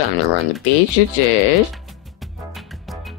time to run the beach, it is.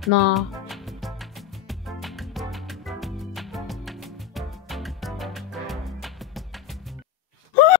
Nah,